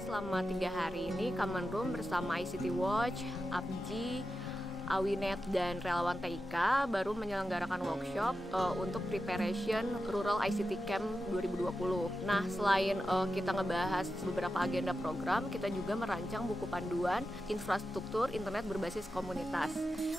selama tiga hari ini Common Room bersama ICT Watch, APJI, Awinet dan relawan TIK baru menyelenggarakan workshop uh, untuk preparation Rural ICT Camp 2020. Nah, selain uh, kita ngebahas beberapa agenda program, kita juga merancang buku panduan infrastruktur internet berbasis komunitas.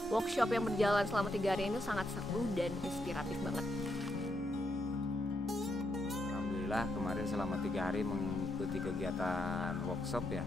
Workshop yang berjalan selama tiga hari ini sangat seru dan inspiratif banget. Alhamdulillah kemarin selama tiga hari mengikuti kegiatan workshop ya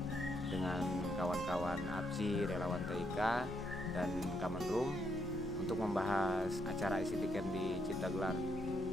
dengan kawan-kawan APSI, relawan TIK, dan Room untuk membahas acara ICT Camp di Ciptagelar.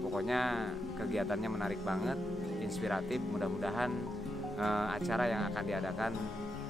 Pokoknya kegiatannya menarik banget, inspiratif. Mudah-mudahan uh, acara yang akan diadakan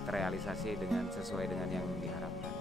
terrealisasi dengan sesuai dengan yang diharapkan.